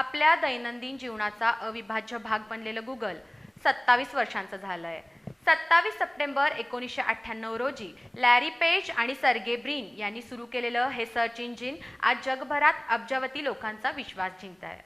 आपल्या दैनंदिन जीवनाचा अविभाज्य भाग बनलेलं गुगल सत्तावीस वर्षांचं झालंय. सत्तावीस सप्टेंबर एकोणीसशे अठ्ठ्याण्णव रोजी लॅरी पेज आणि सर्गे ब्रिन यांनी सुरू केलेलं हे सर्च इंजिन आज जगभरात अब्जावती लोकांचा विश्वास जिंकत आहे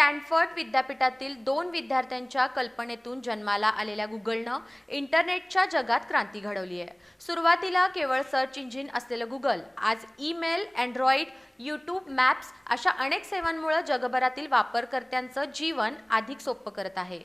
स्टॅनफर्ड विद्यापीठातील दोन विद्यार्थ्यांच्या कल्पनेतून जन्माला आलेल्या गुगलनं इंटरनेटच्या जगात क्रांती घडवली आहे. सुरुवातीला केवळ सर्च इंजिन असलेलं गुगल आज ईमेल अँड्रॉइड यूट्यूब मॅप्स अशा अनेक सेवांमुळे जगभरातील वापरकर्त्यांचं जीवन अधिक सोपं करत आहे.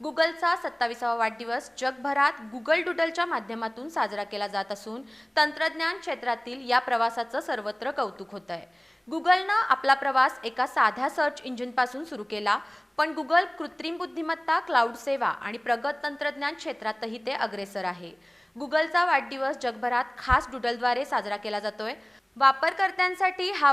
गुगलचा सत्ताविसावा वाढदिवस जगभरात गुगल डुडलच्या माध्यमातून साजरा केला जात असून तंत्रज्ञान क्षेत्रातील या प्रवासाचं सर्वत्र कौतुक होत आहे गुगलनं आपला प्रवास एका साध्या सर्च इंजिनपासून सुरू केला पण गुगल कृत्रिम बुद्धिमत्ता क्लाउड सेवा आणि प्रगत तंत्रज्ञान क्षेत्रातही ते अग्रेसर आहे. गुगलचा वाढदिवस जगभरात खास डुडलद्वारे साजरा केला जातोय. वापरकर्त्यांसाठी हा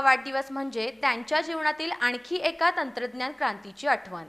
वाढदिवस म्हणजे त्यांच्या जीवनातील आणखी एका तंत्रज्ञान क्रांतीची आठवण.